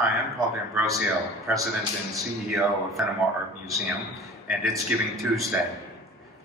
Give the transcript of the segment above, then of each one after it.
Hi, I'm Paul D'Ambrosio, President and CEO of Fenimore Art Museum, and it's Giving Tuesday.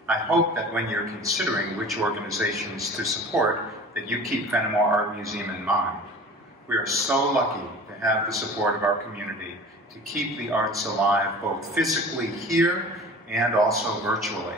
I hope that when you're considering which organizations to support, that you keep Fenimore Art Museum in mind. We are so lucky to have the support of our community to keep the arts alive both physically here and also virtually.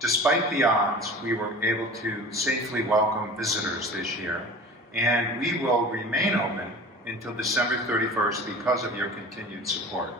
Despite the odds, we were able to safely welcome visitors this year, and we will remain open until December 31st because of your continued support.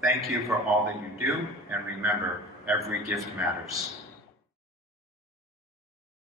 Thank you for all that you do, and remember, every gift matters.